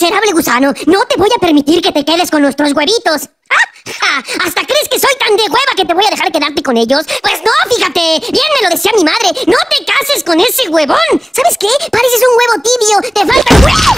miserable gusano, no te voy a permitir que te quedes con nuestros huevitos. ¡Ah! ¿Hasta crees que soy tan de hueva que te voy a dejar quedarte con ellos? Pues no, fíjate, bien me lo decía mi madre, no te cases con ese huevón. ¿Sabes qué? Pareces un huevo tibio, te falta huevo.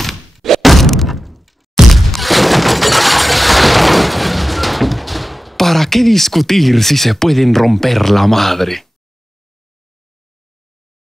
¿Para qué discutir si se pueden romper la madre?